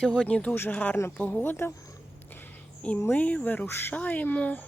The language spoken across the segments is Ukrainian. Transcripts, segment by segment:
Сьогодні дуже гарна погода, і ми вирушаємо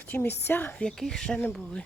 в ті місця, в яких ще не були.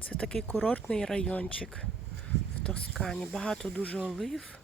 Це такий курортний райончик в Тоскані. Багато дуже олив.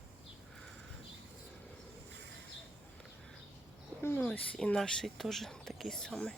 Ну ось і наш теж такий самий.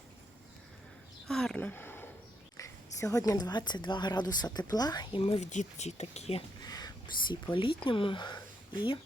Гарно. Сьогодні 22 градуса тепла, і ми в дітці такі всі по-літньому і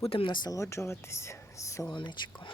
будемо насолоджуватись сонечком.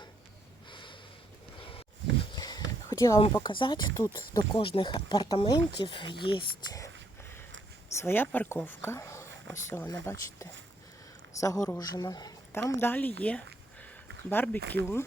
Хотіла вам показати, тут до кожних апартаментів є своя парковка. Ось вона, бачите, загорожена. Там далі є барбекю.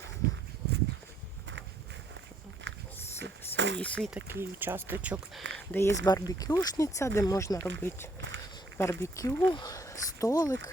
Свій, свій такий участочок, де є барбекюшниця, де можна робити барбекю, столик,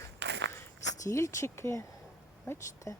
стільчики. Бачите?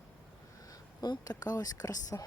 Ось така ось краса.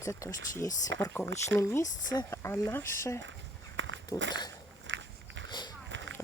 Це теж є парковочне місце, а наше тут.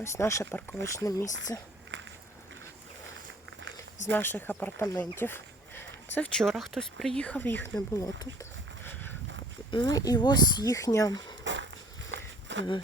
Ось наше парковочне місце з наших апартаментів. Це вчора хтось приїхав, їх не було тут. Ну і ось їхня. е,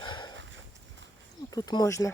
Тут можна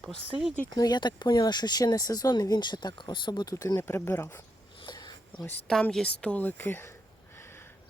посидіти. Ну я так поняла, що ще не сезон, і він ще так особо тут і не прибирав. Ось там є столики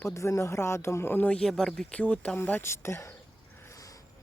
під виноградом. Воно є барбекю, там, бачите.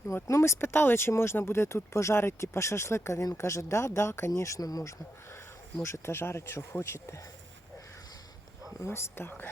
От. Ну, ми спитали, чи можна буде тут пожарити типа шашлик, а він каже, да, да, звісно, можна. Можете жарити, що хочете. Ось так.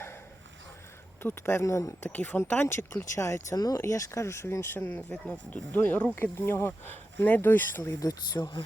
Тут, певно, такий фонтанчик включається. Ну, я ж кажу, що він ще видно, до, руки до нього не дійшли до цього.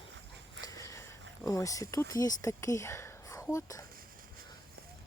Ось, і тут є такий вход.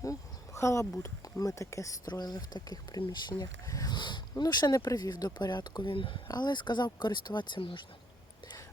Ну, халабут. Ми таке строїли в таких приміщеннях. Ну, ще не привів до порядку він, але сказав, користуватися можна.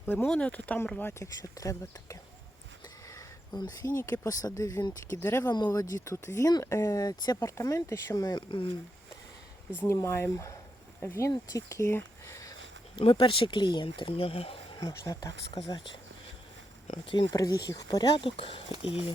Лимони ото там рвати, якщо треба таке. Вон фініки посадив, він тільки дерева молоді тут. Він, е, ці апартаменти, що ми знімаємо, він тільки. Ми перші клієнти в нього, можна так сказати. От він привів їх в порядок і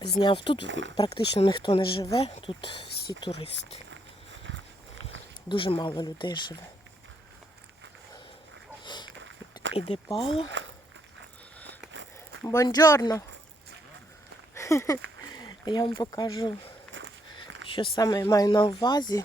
зняв. Тут практично ніхто не живе, тут всі туристи. Дуже мало людей живе. Іде Пало. Бонджорно. Я вам покажу, що саме маю на увазі.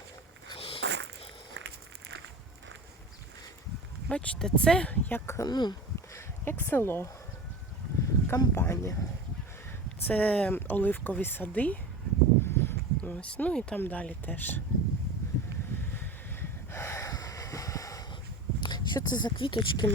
Бачите, це як, ну, як село, кампанія. Це оливкові сади. Ось, ну і там далі теж. Що це за квіточки,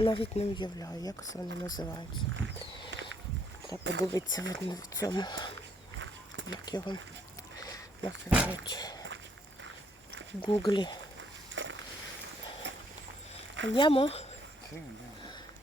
навіть не уявляю, як це вони називаються. Треба подивитися видно в цьому, як його називають в гуглі. Andiamo?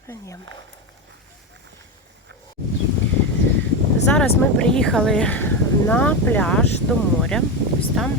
Andiamo. Зараз ми приїхали на пляж до моря. Ось там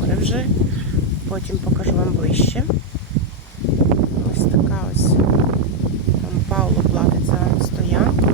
море вже. Потім покажу вам ближче. Ось така ось. Там Пауло платить за стоянку.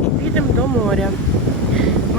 От, І підемо до моря.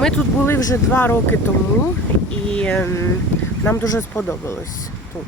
Ми тут були вже два роки тому і ем, нам дуже сподобалось тут.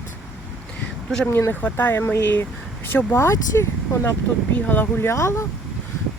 Дуже мені не вистачає моєї щобаті. Вона б тут бігала, гуляла.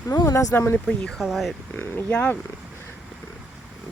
Ну, вона з нами не поїхала. Я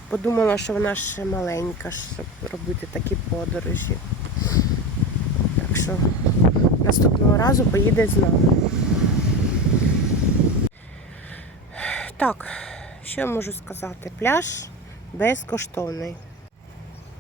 подумала, що вона ще маленька, щоб робити такі подорожі. Так що наступного разу поїде з нами. Так, що я можу сказати? Пляж безкоштовний.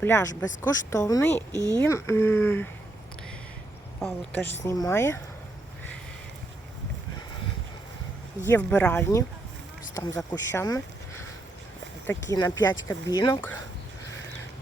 Пляж безкоштовний і Павло теж знімає. Є вбиральні, там за кущами. Такі на 5 кабінок.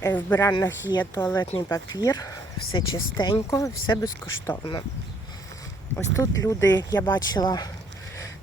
Е, В вбиральнях є туалетний папір, все чистенько, все безкоштовно. Ось тут люди, я бачила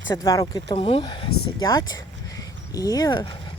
це два роки тому, сидять і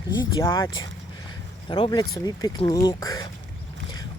їдять. роблять собі пікнік.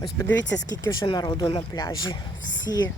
Ось подивіться, скільки вже народу на пляжі. Всі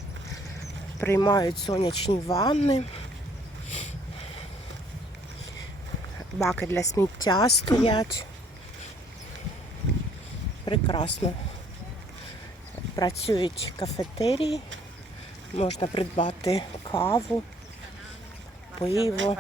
приймають сонячні ванни. Баки для сміття стоять. Прекрасно. Працюють кафетерії, можна придбати каву, пиво,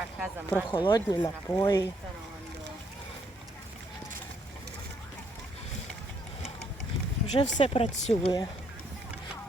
прохолодні напої. Вже все працює.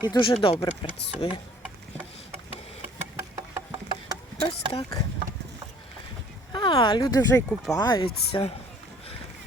І дуже добре працює. Ось так. А, люди вже й купаються.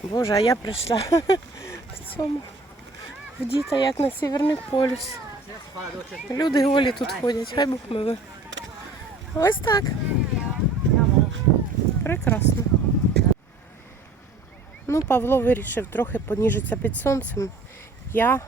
Боже, а я прийшла в цьому. В як на Северний полюс. Люди голі тут ходять, хай Бог миле. Ось так. Прекрасно. Ну, Павло вирішив трохи поніжитися під сонцем. Я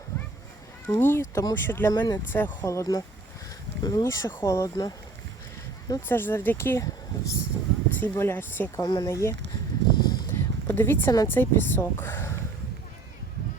ні, тому що для мене це холодно. Мені ще холодно. Ну, це ж завдяки цій болячці, яка в мене є. Подивіться на цей пісок.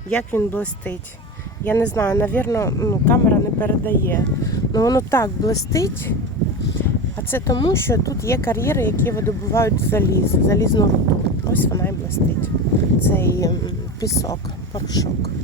Як він блистить. Я не знаю, навірно, ну, камера не передає. Ну воно так блистить. А це тому, що тут є кар'єри, які видобувають заліз, залізну руду. Ось вона і блистить. Цей пісок, порошок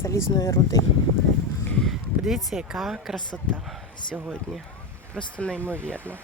залізної руди. Подивіться, яка красота сьогодні. Просто неймовірно.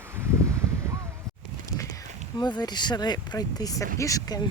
Ми вирішили пройтися пішки,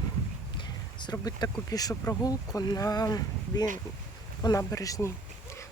зробити таку пішу прогулку на, по набережній.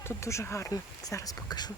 Тут дуже гарно. Зараз покажу.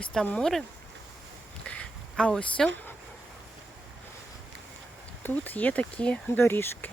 Ось там море. А ось тут є такі доріжки.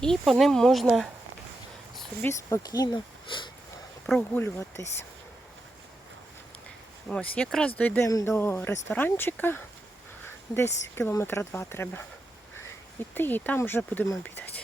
І по ним можна собі спокійно прогулюватись. Ось, якраз дійдемо до ресторанчика. Десь кілометра два треба йти і там вже будемо обідати.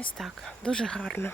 Ось так, дуже гарно.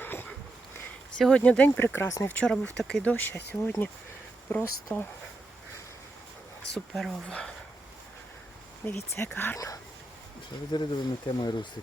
Сьогодні день прекрасний. Вчора був такий дощ, а сьогодні просто суперово. Дивіться, як гарно. Cioè, vedere dove mettiamo i russi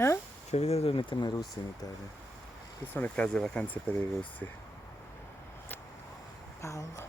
М, А? Dove mettiamo i russi in Italia. Queste sono le case vacanze per i russi. Пауло.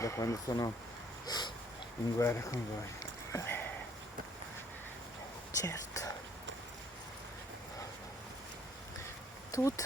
Da quando sono in guerra con voi. Черт. Тут.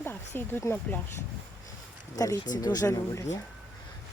Да, всі йдуть на пляж. Італійці дуже люблять.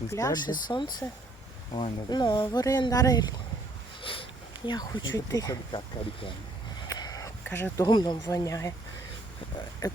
Пляж і сонце. Ну, vorrei andare lì. Я хочу йти. Каже, домном воняє.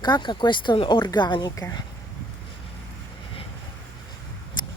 Кака questo органіка.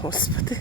Господи.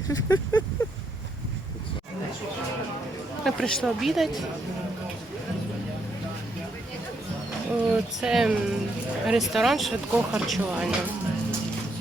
Ми прийшли обідати. Це ресторан швидкого харчування.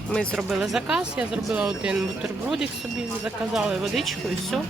Ми зробили заказ, я зробила один бутербродик собі, заказали водичку і все.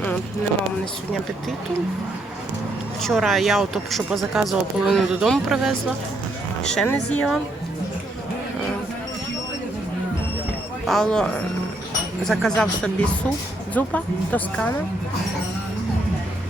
От, Нема в мене сьогодні апетиту. Вчора я ото, що позаказувала, половину додому привезла. Ще не з'їла. Е, Павло е, заказав собі суп, зупа, тоскана.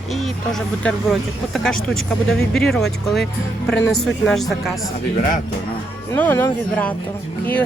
І теж бутербродик. Ось така штучка буде вібрувати, коли принесуть наш заказ. Ha vibrato, no? No, non vibrato. Io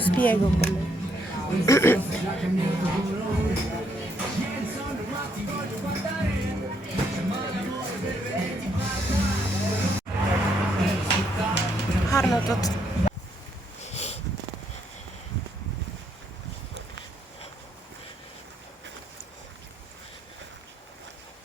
тут.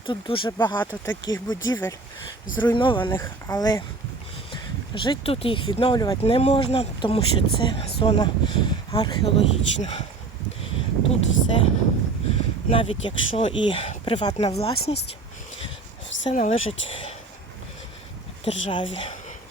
Тут дуже багато таких будівель зруйнованих, але Жити тут їх відновлювати не можна, тому що це зона археологічна. Тут все, навіть якщо і приватна власність, все належить державі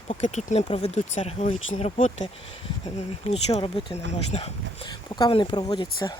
поки тут не проведуться археологічні роботи, нічого робити не можна. Поки вони проводяться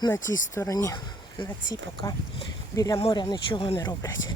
на тій стороні, на цій поки біля моря нічого не роблять.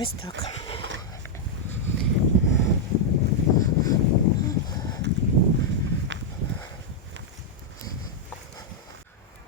Ось так.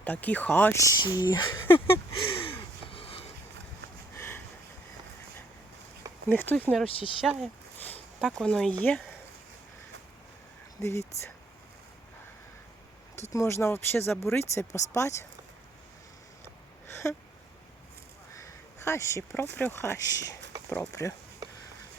Такі хащі. Ніхто їх не розчищає. Так воно і є. Дивіться. Тут можна взагалі забуритися і поспати. Хащі, пропрю хащі. Пропрю.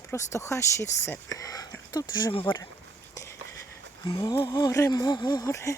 Просто хащі і все. Тут вже море. Море, море.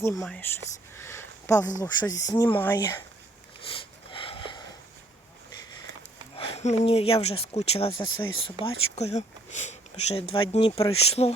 Знімає щось. Павло щось знімає. Мені я вже скучила за своєю собачкою. Вже два дні пройшло.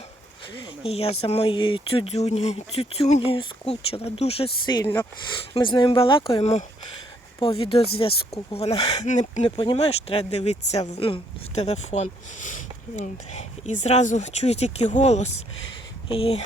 І я за моєю тюдюнею, тютюнею скучила дуже сильно. Ми з нею балакаємо по відеозв'язку. Вона не, не розуміє, що треба дивитися в, ну, в телефон. І зразу чує тільки голос. І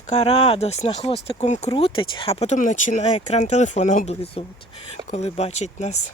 така радосна, хвостиком крутить, а потім починає екран телефона облизувати, коли бачить нас.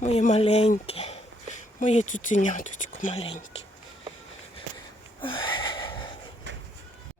Моє маленьке, моє тютюняточко маленьке.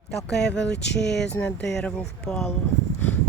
Таке величезне дерево впало.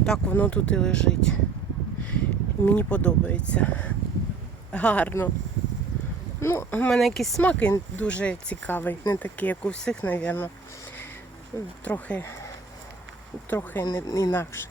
Так воно тут і лежить. Мені подобається. Гарно. Ну, у мене якийсь смак він дуже цікавий, не такий, як у всіх, мабуть. Трохи, трохи інакший.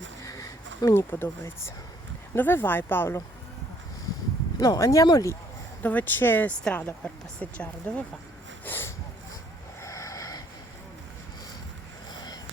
Мені подобається. Dove vai Paolo? No, andiamo lì, dove c'è strada per passeggiare. Dove vai?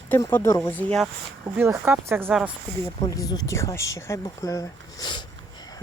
Тим по дорозі. Я у білих капцях зараз куди я полізу в ті хащі, хай Бог мене.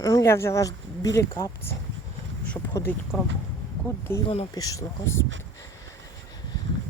Ну, я взяла ж білі капці, щоб ходити кром. Куди воно пішло, господи.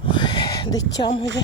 Ой, дитя моє.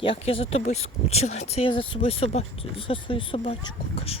Як я за тобою скучила. Це я за собою собач... за свою собачку кажу.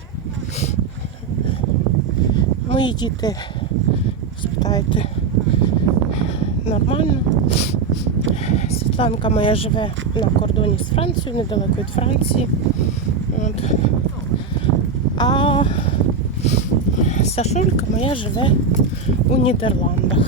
Мої діти, спитаєте, нормально. Світланка моя живе на кордоні з Францією, недалеко від Франції. От. А Сашулька моя живе у Нідерландах.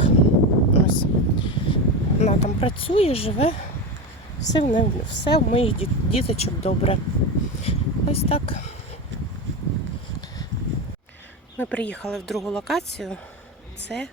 Ось. Вона там працює, живе. Все в, все в моїх діточок добре. Ось так. Ми приїхали в другу локацію. Це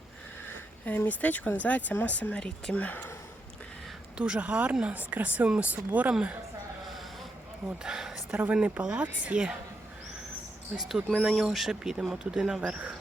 е, містечко називається Маса Марітіме. Дуже гарно, з красивими соборами. От, старовинний палац є. Ось тут ми на нього ще підемо туди наверх.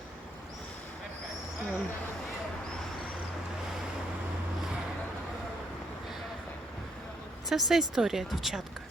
Це все історія, дівчатка.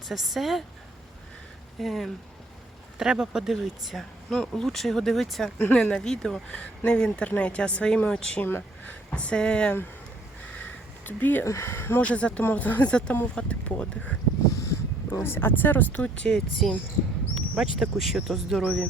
Це все е, треба подивитися. Ну, лучше його дивитися не на відео, не в інтернеті, а своїми очима. Це тобі може затамувати, подих. Ось. А це ростуть е, ці, бачите, кущі то здорові.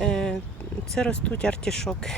Е, Це ростуть артішоки.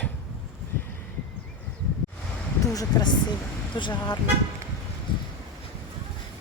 Дуже красиво, дуже гарно.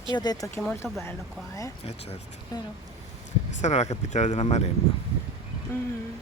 Io ho detto che è molto bello qua, eh? Eh certo. Vero? Questa era la capitale della Maremma. Mm,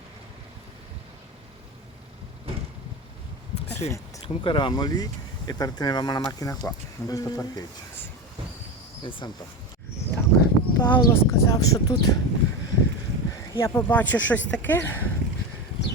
Sì. Comunque eravamo lì e trattenevamo la macchina qua, in questo Mm. parcheggio. Un po'. Так, Павло сказав, що тут я побачу щось таке,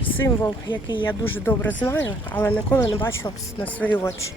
символ, який я дуже добре знаю, але ніколи не бачила на свої очі.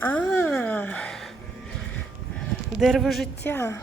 А, дерево життя.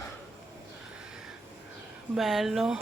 Bello.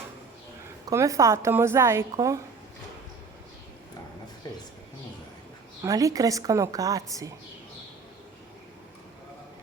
Come fatto? Mosaico? No, una fresca, che mosaico. Ma lì crescono cazzi.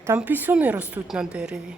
Там пісюни ростуть на дереві.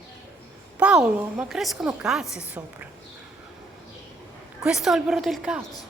Paolo, ma crescono cazzi sopra. Questo è albero del cazzo.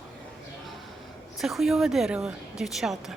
Це хуйове дерево, дівчата.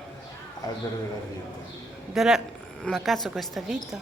Albero della vita. Деле... Ma cazzo questa vita?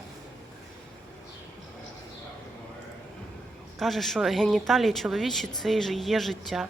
Каже, що геніталії чоловічі це і ж- є життя.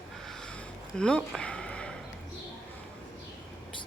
Ну,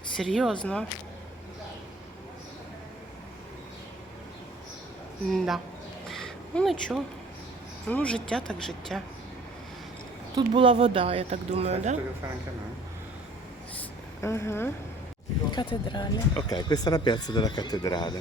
серйозно. Да. Ну нічого. Ну, життя так життя. Тут була вода, я так думаю, noi? Ага. Катедралі. Ok, questa è la piazza della cattedrale.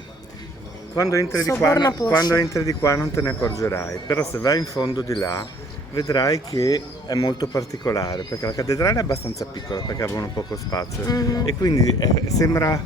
Quando entri, di qua, quando entri di qua non te ne accorgerai, però se vai in fondo di là vedrai che è molto particolare, perché la cattedrale è abbastanza piccola, perché avevano poco spazio, Mhm. e quindi eh, sembra,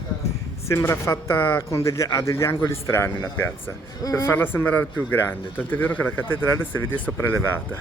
sembra fatta con degli, ha degli angoli strani la piazza, Mhm. per farla sembrare più grande, tant'è vero che la cattedrale si vede sopraelevata,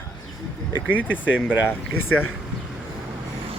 e quindi ti sembra che sia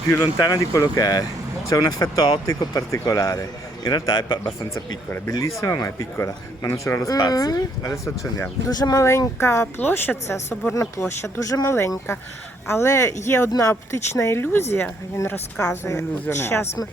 più lontana di quello che è, c'è un effetto ottico particolare. In realtà è abbastanza piccola, è bellissima ma è piccola, ma non c'era lo spazio. Mhm. Adesso accendiamo. Дуже маленька площа, ця соборна площа, дуже маленька. Але є одна оптична ілюзія, він розказує. Зараз ми,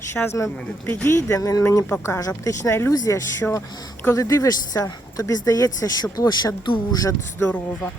щас ми підійдемо, він мені покаже. Оптична ілюзія, що коли дивишся, тобі здається, що площа дуже здорова,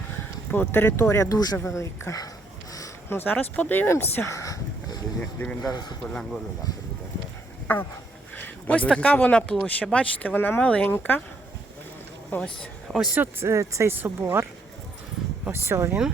бо територія дуже велика. Ну, зараз подивимося. Ось така вона площа. Бачите, вона маленька. Ось. Ось е, цей собор. Ось він.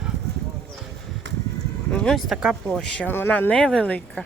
І ось така площа. Вона невелика.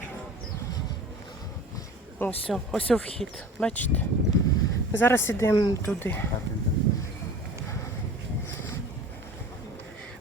Ось, ось вхід. Бачите? Зараз ідемо туди.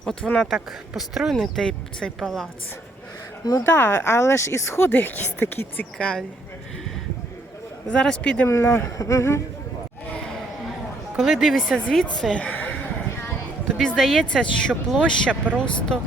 От вона так построєний, цей, цей палац. Ну так, да, але ж і сходи якісь такі цікаві. Зараз підемо на. Угу. Коли дивишся звідси, тобі здається, що площа просто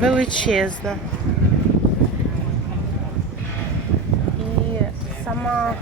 величезна. І сама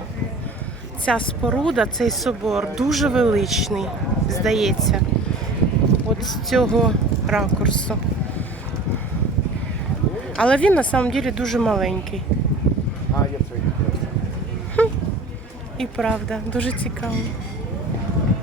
ця споруда, цей собор дуже величний, здається. От з цього ракурсу. Але він на самом деле дуже маленький. Io so in І правда, дуже цікаво.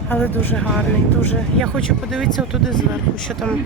Але дуже гарний, дуже. Я хочу подивитися туди зверху, що там,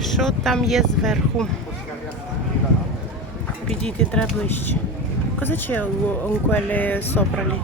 що там є зверху. Підійти треба ближче. C'è un quelle sopra lì?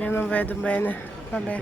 Io non vedo bene. Vabbè.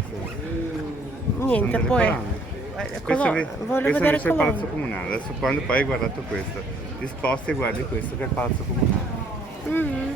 Niente, Delle poi. colonne. Eh, Questo, colo- vi- Voglio questo vedere invece è il palazzo colonne. comunale. Adesso quando poi hai guardato questo, ti sposti e guardi questo che è il palazzo comunale. Мгм.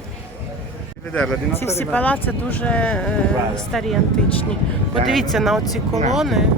Vederla di notte Ці всі arriva- палаци дуже е, старі, античні. Подивіться на оці колони.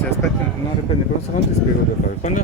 Se aspetti, no, riprendi per un secondo ti spiego due cose. Quando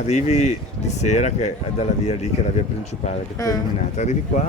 arrivi di sera, che è dalla via lì, che è la via principale, che è Mm. illuminata, arrivi qua,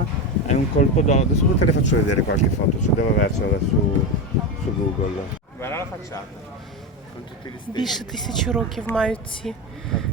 hai un colpo d'occhio. Adesso poi te le faccio vedere qualche foto, cioè devo avercela su, su Google. Guarda la facciata, Більше тисячі років мають ці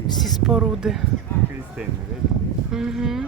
всі споруди. Угу.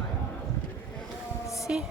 Всі.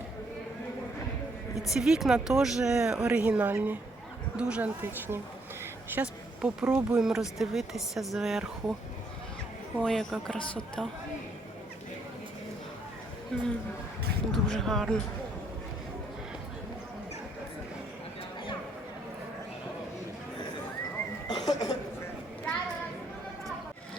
І ці вікна теж оригінальні, дуже античні. Зараз попробуємо роздивитися зверху. Ой, яка красота. Дуже гарно.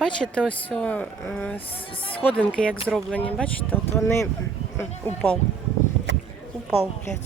Бачите, ось о, е, сходинки як зроблені, бачите, от вони упав. Упав, блядь.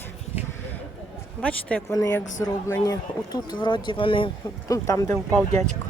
Бачите, як вони як зроблені. Отут вроді вони, ну там, де впав дядько.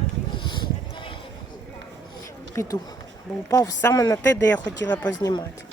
Піду. Бо впав саме на те, де я хотіла познімати.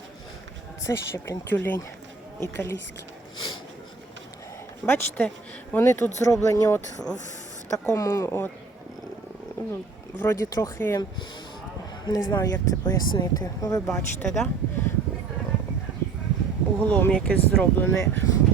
Це ще, блін, тюлень італійський. Бачите, вони тут зроблені от в такому от ну, вроді трохи не знаю, як це пояснити. Ну, ви бачите, да? Углом якесь зроблене.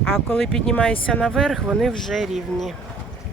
А коли піднімаєшся наверх, вони вже рівні.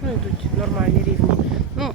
Ну, йдуть нормальні рівні. Ну,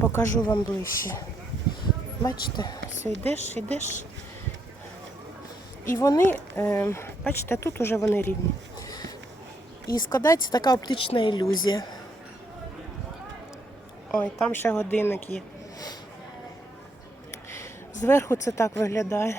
покажу вам ближче. Бачите, все йдеш, йдеш. І вони, е, бачите, тут уже вони рівні. І складається така оптична ілюзія. Ой, там ще годинник є. Зверху це так виглядає.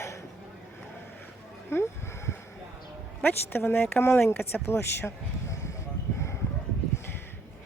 Бачите, вона яка маленька ця площа.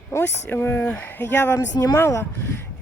Ось е, я вам знімала.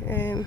Е,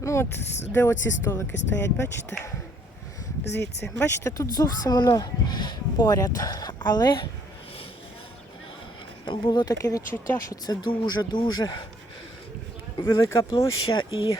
ну от де оці столики стоять, бачите? Звідси. Бачите, тут зовсім воно поряд. Але було таке відчуття, що це дуже-дуже велика площа і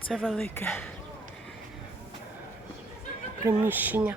це велике. приміщення.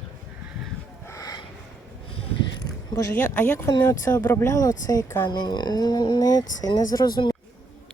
Боже, як, а як вони оце обробляли оцей камінь? Не цей, не зрозуміло.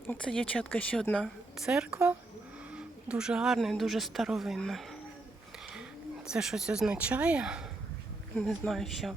Оце, дівчатка, ще одна церква. Дуже гарна і дуже старовинна. Це щось означає? Не знаю що.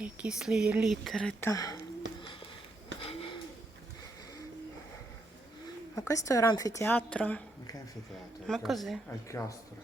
Якісь лі- літери там. Ma questo era anfiteatro? Che anfiteatro? Ma cos'è? Al chiostro.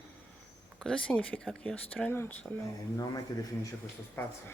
Cosa significa chiostro? Io non so. È no. il nome che definisce questo spazio.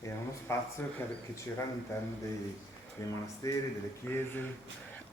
Era uno spazio che, che c'era all'interno dei, dei monasteri, delle chiese.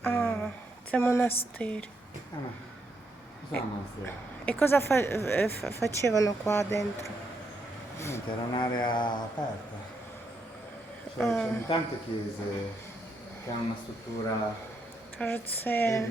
Ah, це монастир. Ah, ma cos'è un monastero? E cosa fa- eh, fa- facevano qua dentro? Niente, era un'area aperta. Cioè, C'erano tante chiese che hanno una struttura. Каже, це,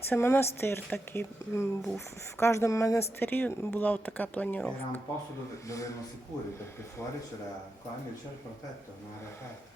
це монастир такий м, був. В кожному монастирі була така планіровка. Era un posto dove, dove erano sicuri perché fuori c'era, qua invece c'era protetto, un'area aperta.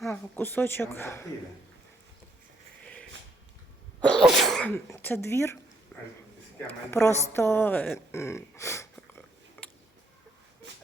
А, кусочок. Це двір. Si chiama il Просто е, м,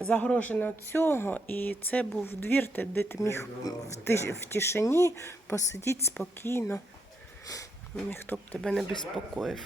загрожено цього, і це був двір, де- ти міг в, тиш- в тишині посидіти спокійно. Ніхто б тебе не безпокоїв.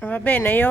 Va bene, io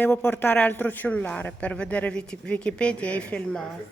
devo portare altro cellulare per vedere Wikipedia e filmare.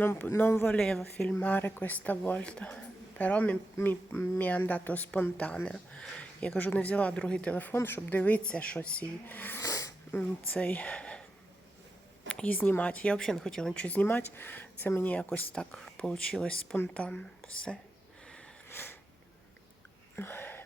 Non, non volevo filmare questa volta, però mi, mi, mi è andato spontaneo. Я кажу, не взяла другий телефон, щоб дивитися щось і цей. І знімати. Я взагалі не хотіла нічого знімати. Це мені якось так вийшло спонтанно все.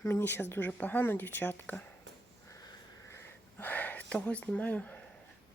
Мені зараз дуже погано, дівчатка. Того знімаю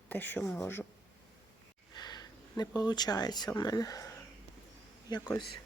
те, що можу. Не виходить у мене якось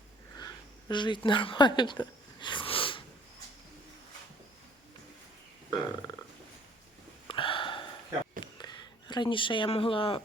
жити нормально. Раніше я могла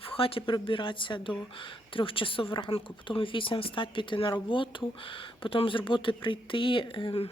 в хаті прибиратися до трьох часов ранку, потім вісім встати, піти на роботу, потім з роботи прийти, ем,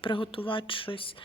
приготувати щось,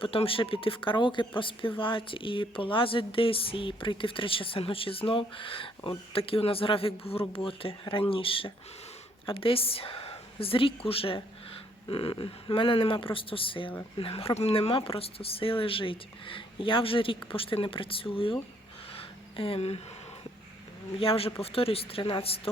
потім ще піти в караоке поспівати і полазити десь, і прийти в три часи ночі знов. От такий у нас графік був роботи раніше. А десь з рік уже в мене нема просто сили. Нема, просто сили жити. Я вже рік пошти не працюю. Ем, я вже повторюсь, 13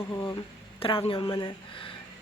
травня у мене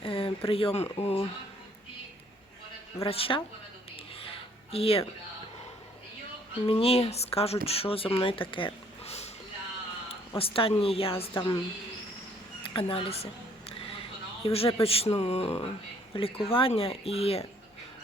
е, прийом у врача. І мені скажуть, що зі мною таке. Останній я здам аналізи. І вже почну лікування і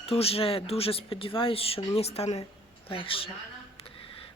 дуже дуже сподіваюся, що мені стане легше.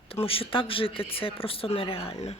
Тому що так жити це просто нереально.